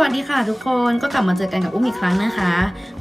สวัสดีค่ะทุกคนก็กลับมาเจอกันกับอุ้มอีกครั้งนะคะ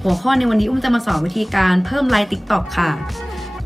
หัวข้อในวันนี้อุ้มจะมาสอนวิธีการเพิ่มไลค์ติ๊กต็อกค่ะ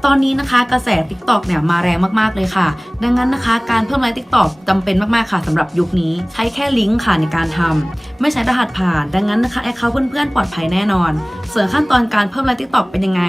ตอนนี้นะคะกระแส t ิ k t o k เนี่ยมาแรงมากๆเลยค่ะ ดังนั้นนะคะการเพิ่มไลค์ t ิ k t o k จำเป็นมากๆค่ะสำหรับยุคนี้ ใช้แค่ลิงก์ค่ะในการทำไม่ใช้รหัสผ่าน ดังนั้นนะคะแอคเคาท์เพื่อนๆปลอดภัยแน่นอน ส่วนขั้นตอนการเพิ่มไลค์ t ิ k t o k เป็นยังไง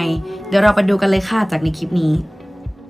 เดี๋ยวเราไปดูกันเลยค่ะจากในคลิปนี้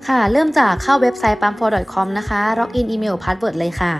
ค่ะ เริ่มจากเข้าเว็บไซต์ p a m p o c o m นะคะล็อกอินอีเมลพาสเวิร์ดเลยค่ะ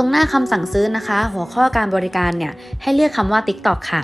รงหน้าคำสั่งซื้อนะคะ หัวข้อการบริการเนี่ยให้เลือกคำว่า TikTok ค่ะ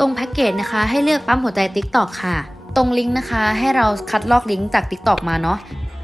ตรงแพ็กเกจนะคะ ให้เลือกปั๊มหัวใจ TikTok ค่ะ ตรงลิงก์นะคะให้เราคัดลอกลิงก์จาก TikTok มาเนาะ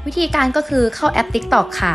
วิธีการก็คือเข้าแอป TikTok ค่ะ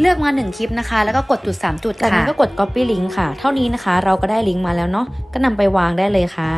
เลือกมา 1 คลิปนะคะ แล้วก็กดจุด 3 จุดจากนั้นก็กด Copy Link ค่ะ เท่านี้นะคะ เราก็ได้ลิงก์มาแล้วเนาะก็นำไปวางได้เลยค่ะ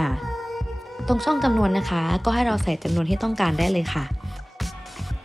ตรงช่องจำนวนนะคะ ก็ให้เราใส่จำนวนที่ต้องการได้เลยค่ะ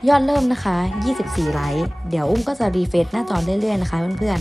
ยอดเริ่มนะคะ 24 ไลค์ เดี๋ยวอุ้มก็จะรีเฟซหน้าจอเรื่อยๆนะคะเพื่อน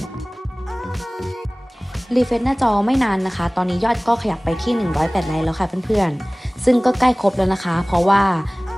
ๆ รีเฟซหน้าจอไม่นานนะคะ ตอนนี้ยอดก็ขยับไปที่ 108 ไลค์แล้วค่ะเพื่อนๆ ซึ่งก็ใกล้ครบแล้วนะคะ เพราะว่า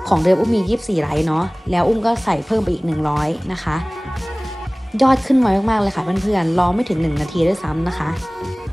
ของเดิมอุ้มมี 24 ไลค์เนาะ แล้วอุ้มก็ใส่เพิ่มไปอีก 100 นะคะ ยอดขึ้นไวมากๆเลยค่ะเพื่อนๆ รอไม่ถึง 1 นาทีด้วยซ้ำนะคะ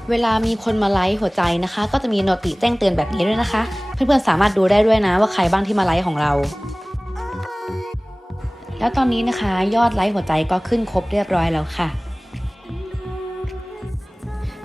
เวลามีคนมาไลค์หัวใจนะคะ ก็จะมีโนติแจ้งเตือนแบบนี้ด้วยนะคะ เพื่อนๆ สามารถดูได้ด้วยนะว่าใครบ้างที่มาไลค์ของเรา แล้วตอนนี้นะคะยอดไลค์หัวใจก็ขึ้นครบเรียบร้อยแล้วค่ะ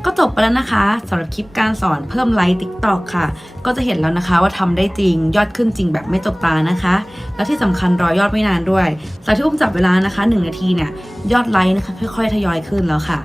ก็จบไปแล้วนะคะสำหรับคลิปการสอนเพิ่มไลค์ TikTok ค่ะ ก็จะเห็นแล้วนะคะว่าทำได้จริงยอดขึ้นจริงแบบไม่จกตานะคะ และที่สำคัญรอยอดไม่นานด้วยจากที่อุ้มจับเวลานะคะ 1 นาทีเนี่ยยอดไลค์นะคะค่อยๆ ทยอยขึ้นแล้วค่ะ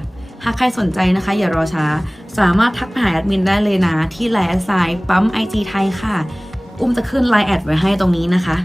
หากใครสนใจนะคะ อย่ารอช้า สามารถทักไปหาแอดมินได้เลยนะ ที่ไลน์แอดไซน์ปั๊ม IG ไทยค่ะ อุ้มจะขึ้นไลน์แอดไว้ให้ตรงนี้นะคะ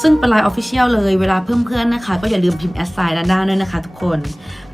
ซึ่งเป็นไลน์ออฟฟิเชียลเลยเวลาเพิ่มเพื่อนนะคะ ก็อย่าลืมพิมพ์แอดไซน์ด้านหน้าด้วยนะคะทุกคน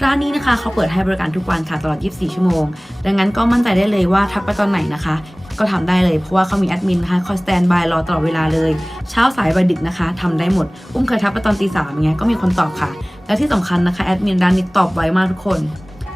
ร้านนี้นะคะเขาเปิดให้บริการทุกวันค่ะตลอด 24 ชั่วโมง ดังนั้นก็มั่นใจได้เลยว่าทักไปตอนไหนนะคะ ก็ทำได้เลยเพราะว่าเขามีแอดมินนะคะคอยสแตนบายรอตลอดเวลาเลย เช้าสายบ่ายดึกนะคะทำได้หมด อุ้มเคยทักไปตอนตีสามไงก็มีคนตอบค่ะ และที่สำคัญนะคะแอดมินร้านนี้ตอบไวมากทุกคน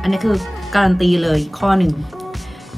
อันนี้คือการันตีเลยข้อหนึ่ง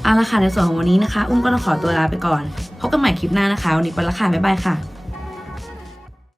เอาละค่ะในส่วนของวันนี้นะคะ อุ้มก็ต้องขอตัวลาไปก่อนพบกันใหม่คลิปหน้านะคะวันนี้ไปละค่ะบ๊ายบายค่ะ